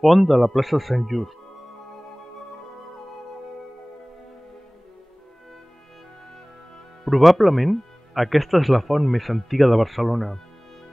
Font de la plaça Sant Just. Probablement, aquesta és la font més antiga de Barcelona.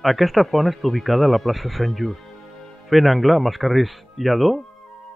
Aquesta font està ubicada a la plaça Sant Just, fent angle amb els carrers Lledó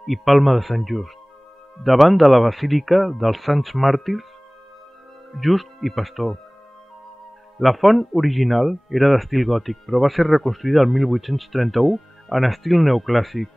i Palma de Sant Just, davant de la Basílica dels Sants Màrtirs Just i Pastor. La font original era d'estil gòtic, però va ser reconstruïda el 1831 en estil neoclàssic.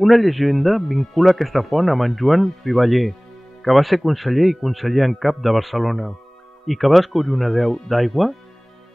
Una llegenda vincula aquesta font amb en Joan Fiballer, que va ser conseller i conseller en cap de Barcelona, i que va descobrir una deu d'aigua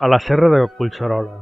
a la serra de Collserola,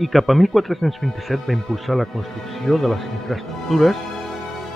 i cap a 1427 va impulsar la construcció de les infraestructures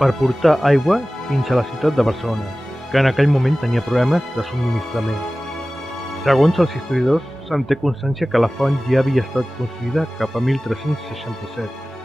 per portar aigua fins a la ciutat de Barcelona, que en aquell moment tenia problemes de subministrament. Segons els historiadors, se'n té constància que la font ja havia estat construïda cap a 1367.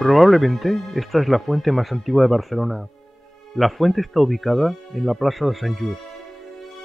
Probablemente esta es la fuente más antigua de Barcelona. La fuente está ubicada en la Plaza de Sant Just,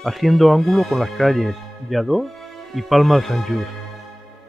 haciendo ángulo con las calles Lladó y Palma de Sant Just,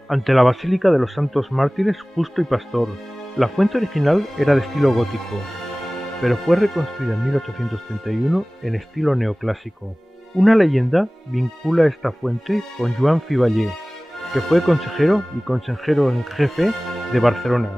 ante la Basílica de los Santos Mártires Justo y Pastor. La fuente original era de estilo gótico, pero fue reconstruida en 1831 en estilo neoclásico. Una leyenda vincula esta fuente con Joan Fiballer, que fue consejero y consejero en jefe de Barcelona,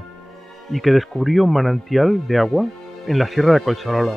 y que descubrió un manantial de agua en la Sierra de Collserola,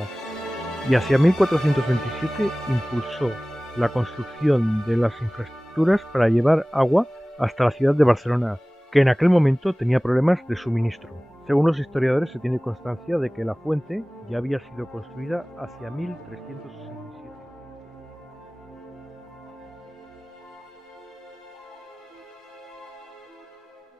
y hacia 1427 impulsó la construcción de las infraestructuras para llevar agua hasta la ciudad de Barcelona, que en aquel momento tenía problemas de suministro. Según los historiadores se tiene constancia de que la fuente ya había sido construida hacia 1367.